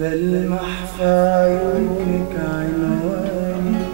بل محفى عيونك عنواني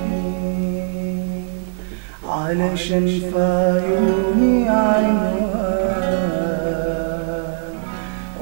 علشان في عيوني عنوان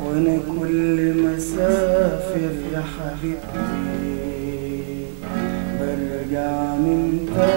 وأنا كل ما اسافر يا حبيبتي. برجع من تاني